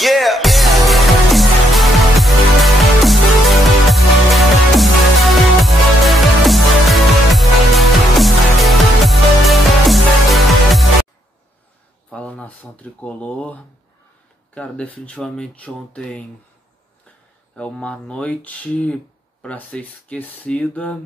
Yeah. Fala nação tricolor. Cara, definitivamente ontem é uma noite para ser esquecida.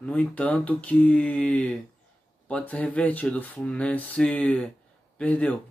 No entanto, que pode ser revertido. O Fluminense perdeu,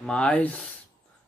mas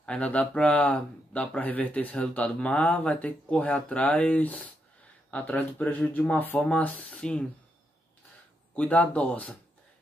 ainda dá pra, dá pra reverter esse resultado. Mas vai ter que correr atrás, atrás do prejuízo de uma forma assim, cuidadosa.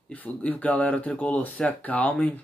E, e galera tricolor, se acalmem.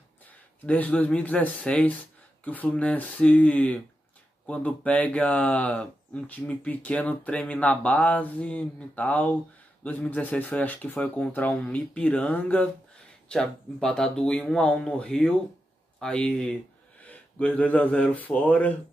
Desde 2016 que o Fluminense, quando pega um time pequeno, treme na base e tal. 2016 foi, acho que foi contra um Ipiranga. Tinha empatado em 1 a 1 no Rio. Aí 2 a 0 fora.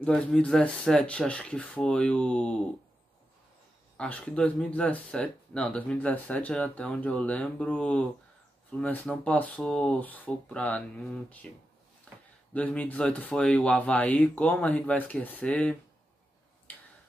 2017 acho que foi o acho que 2017, não, 2017 até onde eu lembro, o Fluminense não passou sufoco pra nenhum time. 2018 foi o Havaí, como a gente vai esquecer?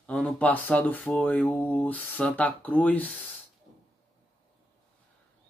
Ano passado foi o Santa Cruz.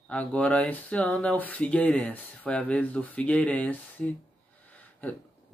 Agora esse ano é o Figueirense. Foi a vez do Figueirense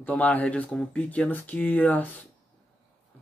tomar rédeas como pequenos que as,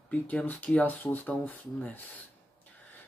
pequenos que assustam o Fluminense.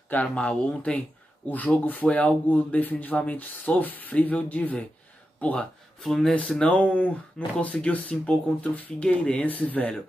Cara, mas ontem o jogo foi algo definitivamente sofrível de ver. Porra, Fluminense não não conseguiu se impor contra o Figueirense, velho.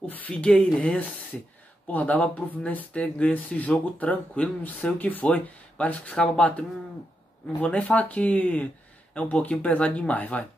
O Figueirense Porra, dava pro Fluminense ter ganho esse jogo tranquilo, não sei o que foi. Parece que os caras batendo. Não vou nem falar que é um pouquinho pesado demais, vai.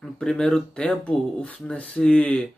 No primeiro tempo, o Fluminense.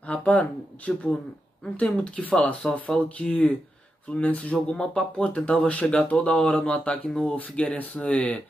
Rapaz, tipo, não tem muito o que falar, só falo que o Fluminense jogou uma papo, tentava chegar toda hora no ataque no Figueirense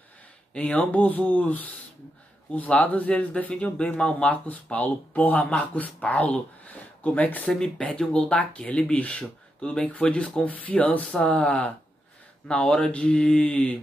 em ambos os, os lados e eles defendiam bem mal Marcos Paulo. Porra, Marcos Paulo! Como é que você me pede um gol daquele, bicho? Tudo bem que foi desconfiança na hora de,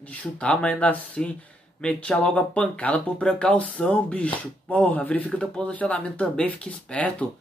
de chutar, mas ainda assim metia logo a pancada por precaução, bicho. Porra, verifica teu posicionamento também, fique esperto.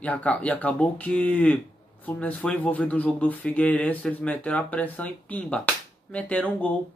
E, aca e acabou que o Fluminense foi envolvido no jogo do Figueirense, eles meteram a pressão e pimba, meteram um gol.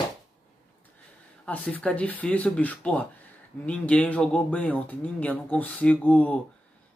Assim fica difícil, bicho. Porra, ninguém jogou bem ontem, ninguém. Eu não consigo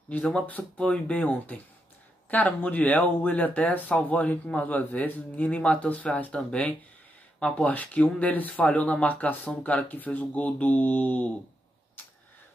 dizer uma pessoa que foi bem ontem. Cara, Muriel, ele até salvou a gente umas duas vezes. Nini e Matheus Ferraz também. Mas, pô, acho que um deles falhou na marcação do cara que fez o gol do,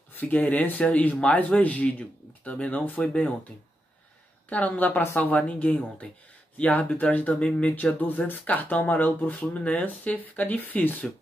Figueirense e mais o Egídio, que também não foi bem ontem. Cara, não dá pra salvar ninguém ontem. E a arbitragem também metia 200 cartão amarelo pro Fluminense, fica difícil.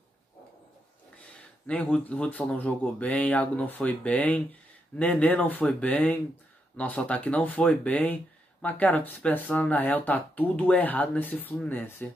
Nem Hudson não jogou bem, Iago não foi bem. Nenê não foi bem, nosso ataque não foi bem. Mas, cara, se pensando na real, tá tudo errado nesse Fluminense.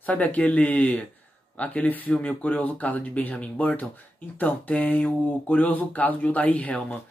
Sabe aquele aquele filme O Curioso Caso de Benjamin Burton? Então, tem o Curioso Caso de Odair Helman.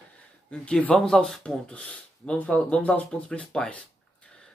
Em que vamos aos pontos. Vamos, vamos aos pontos principais.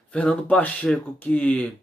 Fernando Pacheco, que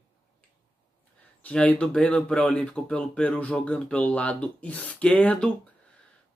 tinha ido bem no pré-olímpico pelo Peru, jogando pelo lado esquerdo.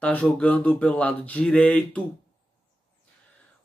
Tá jogando pelo lado direito.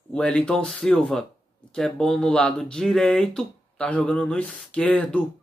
O Wellington Silva, que é bom no lado direito, tá jogando no esquerdo.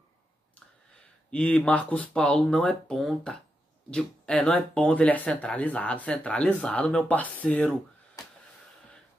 E Marcos Paulo não é ponta. De, é, não é ponta, ele é centralizado. Centralizado, meu parceiro.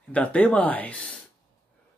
Ainda tem mais.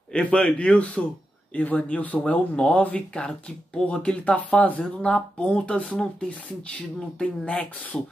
Evanilson. Evanilson é o 9, cara. Que porra que ele tá fazendo na ponta? Isso não tem sentido, não tem nexo.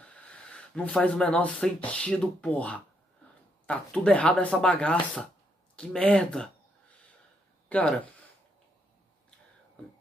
Não faz o menor sentido, porra. Tá tudo errado essa bagaça. Que merda. Cara,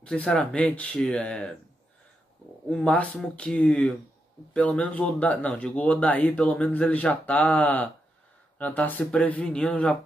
sinceramente, é, o máximo que pelo menos o não, digo o Odaí, pelo menos ele já tá já tá se prevenindo, já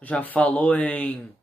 já falou em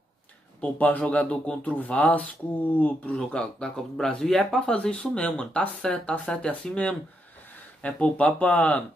poupar jogador contra o Vasco pro jogo da Copa do Brasil e é para fazer isso mesmo, mano. Tá certo, tá certo, é assim mesmo. É poupar para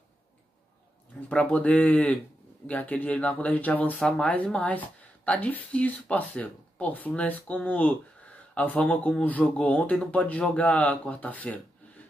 para poder ganhar aquele dinheiro lá quando a gente avançar mais e mais. Tá difícil, parceiro. Pô, Fluminense como a forma como jogou ontem não pode jogar quarta-feira.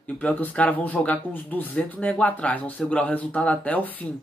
E o pior é que os caras vão jogar com os 200 nego atrás, vão segurar o resultado até o fim.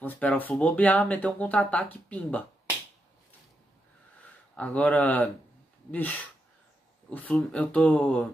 Vamos esperar o Flu bobear, meter um contra-ataque pimba. Agora, bicho, o eu tô.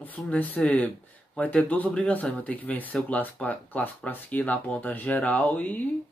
O Fluminense vai ter duas obrigações. Vai ter que vencer o clássico pra, clássico pra seguir na ponta geral e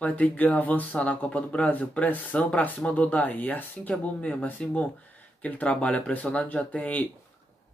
vai ter que avançar na Copa do Brasil. Pressão pra cima do Odaí. É assim que é bom mesmo, é assim bom. Que ele trabalha pressionado, já tem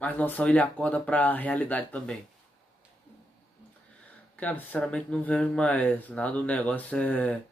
mais noção, ele acorda pra realidade também. Cara, sinceramente não vejo mais nada. O negócio é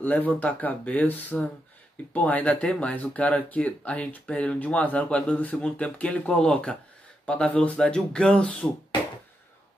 levantar a cabeça. E, pô, ainda tem mais. O cara que a gente perdeu de 1 a 0 no 42 do segundo tempo, quem ele coloca para dar velocidade? O Ganso.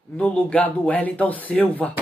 No lugar do Wellington Silva.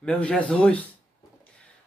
Meu Jesus.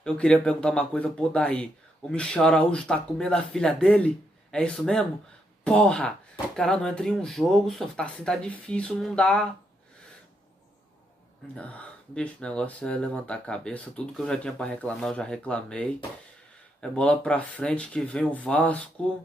Eu queria perguntar uma coisa pro Daí. O Michel Araújo tá comendo a filha dele? É isso mesmo? Porra! O cara não entra em um jogo, só tá assim, tá difícil, não dá. Não, bicho, o negócio é levantar a cabeça. Tudo que eu já tinha para reclamar, eu já reclamei. É bola pra frente que vem o Vasco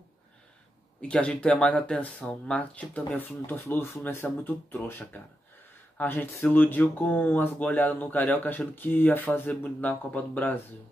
e que a gente tenha mais atenção. Mas, tipo, também o torcedor do Fluminense é muito trouxa, cara. A gente se iludiu com as goleadas no Carioca achando que ia fazer bonito na Copa do Brasil.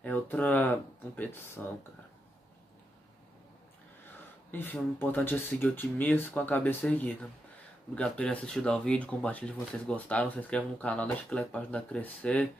É outra competição, cara. Enfim, o importante é seguir otimista com a cabeça erguida. Obrigado por ter assistido ao vídeo, compartilhe se vocês gostaram, se inscreve no canal, deixa o like para ajudar a crescer.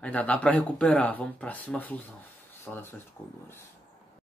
Ainda dá para recuperar, vamos pra cima, fusão. Saudações tricolores.